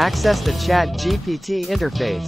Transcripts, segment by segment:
Access the ChatGPT interface.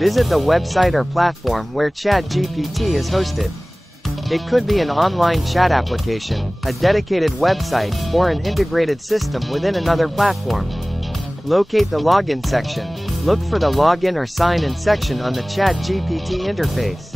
Visit the website or platform where ChatGPT is hosted. It could be an online chat application, a dedicated website, or an integrated system within another platform. Locate the login section. Look for the login or sign-in section on the ChatGPT interface.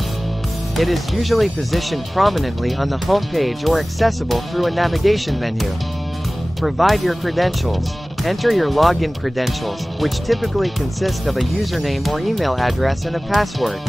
It is usually positioned prominently on the homepage or accessible through a navigation menu. Provide your credentials. Enter your login credentials, which typically consist of a username or email address and a password.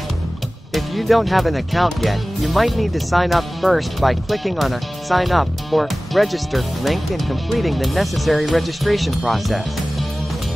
If you don't have an account yet, you might need to sign up first by clicking on a Sign Up or Register link and completing the necessary registration process.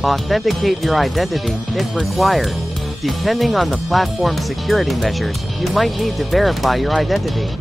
Authenticate your identity, if required. Depending on the platform's security measures, you might need to verify your identity.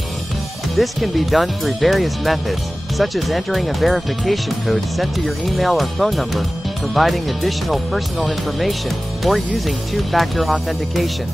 This can be done through various methods, such as entering a verification code sent to your email or phone number, providing additional personal information, or using two-factor authentication.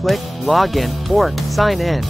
Click Login or Sign In.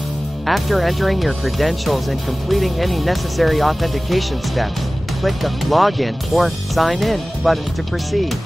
After entering your credentials and completing any necessary authentication steps, click the Login or Sign In button to proceed.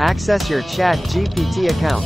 Access your ChatGPT account.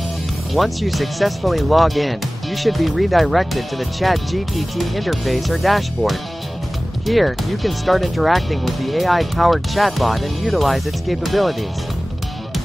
Once you successfully log in, you should be redirected to the ChatGPT interface or dashboard. Here, you can start interacting with the AI-powered chatbot and utilize its capabilities.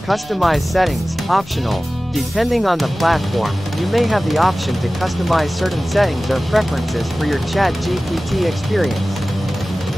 Customize settings, optional. Depending on the platform, you may have the option to customize certain settings or preferences for your ChatGPT experience.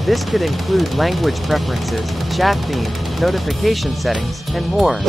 This could include language preferences, chat theme, notification settings, and more.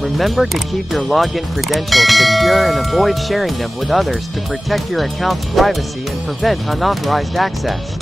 Remember to keep your login credentials secure and avoid sharing them with others to protect your account's privacy and prevent unauthorized access.